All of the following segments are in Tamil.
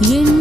Ель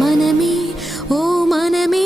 மனமே ஓ மனமே